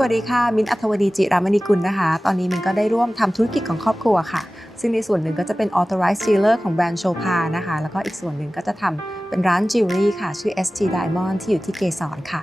สวัสดีค่ะ มินอัธวดีจิรามณีกุลนะคะ ตอนนี้มินก็ได้ร่วมทำธุรกิจของครอบครัวค่ะ ซึ่งในส่วนหนึ่งก็จะเป็น authorized dealer ของแบรนด์โชพานะคะ แล้วก็อีกส่วนหนึ่งก็จะทำเป็นร้านจิวเวลรี่ค่ะ ชื่อ ST Diamond ที่อยู่ที่เกสรค่ะ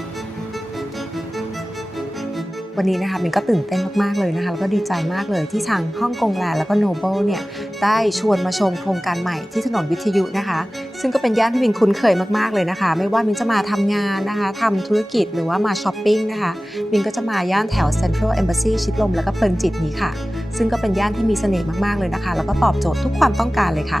วันนี้นะคะมินก็ตื่นเต้นมาก ๆ เลยนะคะ แล้วก็ดีใจมากเลยที่ทางฮ่องกงแลนด์แล้วก็โนเบิลเนี่ยได้ชวนมาชมโครงการใหม่ที่ถนนวิทยุนะคะ ซึ่งก็เป็นย่านที่มินคุ้นเคยมากๆเลยนะคะ ไม่ว่ามินจะมาทำงานนะคะทำธุรกิจหรือว่ามาช้อปปิ้งนะคะ มินก็จะมาย่านแถว Central Embassy ชิดลมแล้วก็เพลินจิตนี้ค่ะ ซึ่งก็เป็นย่านที่มีเสน่ห์มากๆเลยนะคะ แล้วก็ตอบโจทย์ทุกความต้องการเลยค่ะ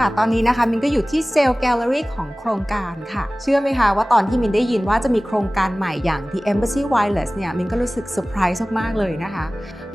ค่ะ ตอนนี้นะคะมินก็อยู่ที่เซลล์แกลเลอรี่ของโครงการค่ะ เชื่อไหมคะว่าตอนที่มินได้ยินว่าจะมีโครงการใหม่อย่าง The Embassy Wireless เนี่ยมินก็รู้สึกเซอร์ไพรส์มากๆเลยนะคะ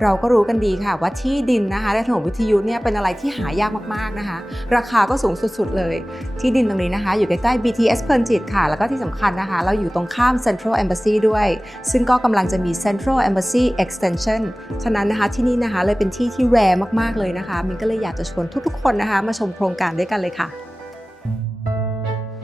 เราก็รู้กันดีค่ะว่าที่ดินนะคะและถนนวิทยุเนี่ยเป็นอะไรที่หายากมากๆนะคะ ราคาก็สูงสุดๆเลย ที่ดินตรงนี้นะคะ อยู่ใกล้ๆ BTS เพลินจิตค่ะ แล้วก็ที่สำคัญนะคะ เราอยู่ตรงข้าม Central Embassy ด้วย ซึ่งก็กำลังจะมี Central Embassy Extension ฉะนั้นนะคะที่นี่นะคะเลยเป็นที่ที่แรมากๆเลยนะคะมินก็เลยอยากจะชวนทุกๆคนนะคะมาชมโครงการด้วยกันเลยค่ะ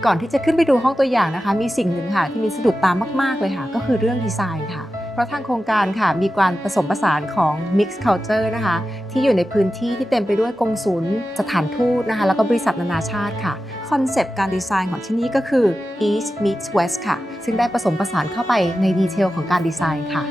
ก่อนที่จะขึ้นไปดูห้องตัวอย่างนะคะ มีสิ่งหนึ่งค่ะที่มีสะดุดตามมาก ๆ เลยค่ะ ก็คือเรื่องดีไซน์ค่ะ เพราะทางโครงการค่ะมีการผสมผสานของ Mixed Culture นะคะ ที่อยู่ในพื้นที่ที่เต็มไปด้วยกงศูนย์สถานทูตนะคะ แล้วก็บริษัทนานาชาติค่ะคอนเซปต์การดีไซน์ของที่นี่ก็คือ East meets West ค่ะ ซึ่งได้ผสมผสานเข้าไปในดีเทลของการดีไซน์ค่ะ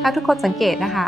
ถ้าทุกคนสังเกตนะคะ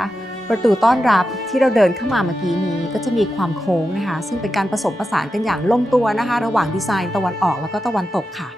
ประตูต้อนรับที่เราเดินเข้ามาเมื่อกี้นี้ก็จะมีความโค้งนะคะ ซึ่งเป็นการผสมผสานกันอย่างลงตัวนะคะ ระหว่างดีไซน์ตะวันออกแล้วก็ตะวันตกค่ะ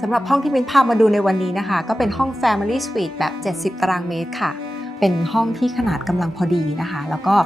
สำหรับห้องที่มินพามาดูในวันนี้นะคะ ก็เป็นห้อง Family Suite แบบ 70 ตารางเมตรค่ะ เป็นห้องที่ขนาดกำลังพอดีนะคะ แล้วก็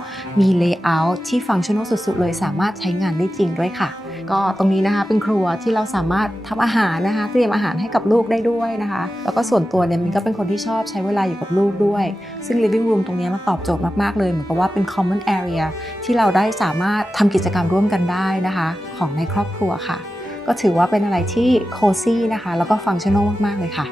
มี Layout ที่ฟังชั่นอลสุดๆ เลยสามารถใช้งานได้จริงด้วยค่ะ ก็ตรงนี้นะคะเป็นครัวที่เราสามารถทำอาหารนะคะ เตรียมอาหารให้กับลูกได้ด้วยนะคะ แล้วก็ส่วนตัวเนี่ยมินก็เป็นคนที่ชอบใช้เวลาอยู่กับลูกด้วย ซึ่ง living room ตรงนี้มันตอบโจทย์มากๆเลยเหมือนกับว่าเป็น common area ที่เราได้สามารถทำกิจกรรมร่วมกันได้นะคะ ของในครอบครัวค่ะ ก็ถือว่าเป็นอะไรที่ cozy นะคะ แล้วก็ฟังชั่นอลมากๆเลยค่ะ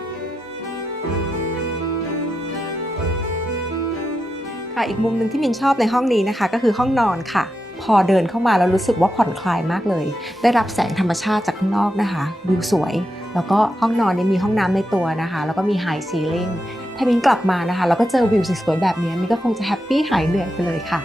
ค่ะอีกมุมหนึ่งที่มินชอบในห้องนี้นะคะ ก็คือห้องนอนค่ะ พอเดินเข้ามาแล้วรู้สึกว่าผ่อนคลายมากเลย ได้รับแสงธรรมชาติจากข้างนอกนะคะวิวสวย แล้วก็ห้องนอนนี้มีห้องน้ำในตัวนะคะ แล้วก็มีไฮซีลิงถ้ามินกลับมานะคะแล้วก็เจอวิวสวยๆแบบนี้มินก็คงจะแฮปปี้หายเหนื่อยไปเลยค่ะ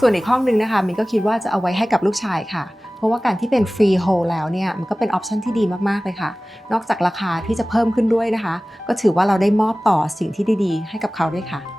ส่วนอีกห้องหนึงนะคะมินก็คิดว่าจะเอาไว้ให้กับลูกชายค่ะ เพราะว่าการที่เป็นฟรีโฮลแล้วเนี่ยมันก็เป็นออปชันที่ดีมากๆเลยค่ะ นอกจากราคาที่จะเพิ่มขึ้นด้วยนะคะ ก็ถือว่าเราได้มอบต่อสิ่งที่ดีๆ ให้กับเขาด้วยค่ะ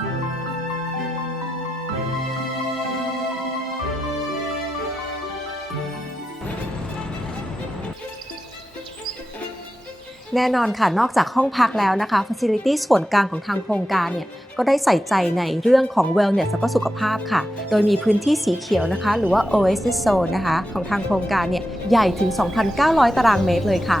แน่นอนค่ะ นอกจากห้องพักแล้วนะคะ Facility ส่วนกลางของทางโครงการเนี่ยก็ได้ใส่ใจในเรื่องของ wellness แล้วก็สุขภาพค่ะ โดยมีพื้นที่สีเขียวนะคะ หรือว่า Oasis Zone นะคะของทางโครงการเนี่ยใหญ่ถึง 2,900 ตารางเมตรเลยค่ะ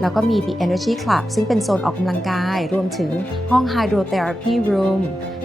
แล้วก็มี The Energy Club ซึ่งเป็นโซนออกกำลังกาย รวมถึงห้อง Hydrotherapy Room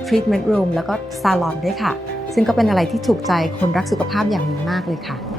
Treatment Room แล้วก็ซาลอนด้วยค่ะ ซึ่งก็เป็นอะไรที่ถูกใจคนรักสุขภาพอย่างหนึ่งมากเลยค่ะ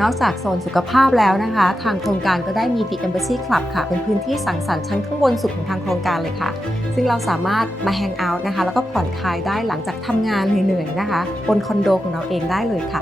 นอกจากโซนสุขภาพแล้วนะคะ ทางโครงการก็ได้มี The Embassy Club ค่ะ เป็นพื้นที่สังสรรค์ชั้นข้างบนสุดของทางโครงการเลยค่ะ ซึ่งเราสามารถมาแฮงเอาท์นะคะ แล้วก็ผ่อนคลายได้หลังจากทำงานเหนื่อยๆนะคะ บนคอนโดของเราเองได้เลยค่ะ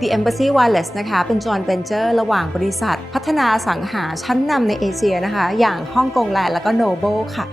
The Embassy Wireless นะคะ เป็น joint venture ระหว่างบริษัท พัฒนาสังหาชั้นนำในเอเชียนะคะ อย่างฮ่องกงแลนด์แล้วก็ Noble ค่ะ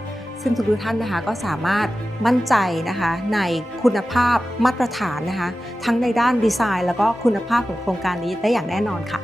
ซึ่งทุกท่านนะคะก็สามารถมั่นใจนะคะในคุณภาพมาตรฐานนะคะทั้งในด้านดีไซน์ แล้วก็คุณภาพของโครงการนี้ได้อย่างแน่นอนค่ะ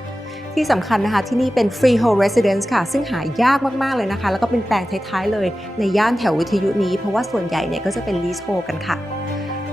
ที่สำคัญนะคะที่นี่เป็น freehold residence ค่ะ ซึ่งหายากมาก ๆ เลยนะคะ แล้วก็เป็นแปลงท้าย ๆ เลยในย่านแถววิทยุนี้ เพราะว่าส่วนใหญ่เนี่ยก็จะเป็น leasehold กันค่ะ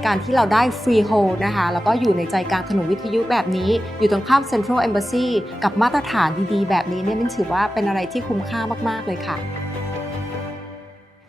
การที่เราได้ freehold นะคะ แล้วก็อยู่ในใจกลางถนนวิทยุแบบนี้ อยู่ตรงข้าม Central Embassy กับมาตรฐานดีๆ แบบนี้เนี่ยมันถือว่าเป็นอะไรที่คุ้มค่ามาก ๆ เลยค่ะ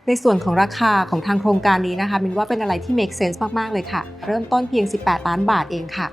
ในส่วนของราคาของทางโครงการนี้นะคะมินว่าเป็นอะไรที่ make sense มาก ๆ เลยค่ะ เริ่มต้นเพียง 18 ล้านบาทเองค่ะ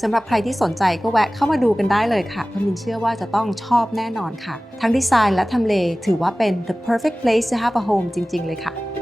สำหรับใครที่สนใจก็แวะเข้ามาดูกันได้เลยค่ะ เพราะมินเชื่อว่าจะต้องชอบแน่นอนค่ะ ทั้งดีไซน์และทำเลถือว่าเป็น the perfect place to have a home จริง ๆ เลยค่ะ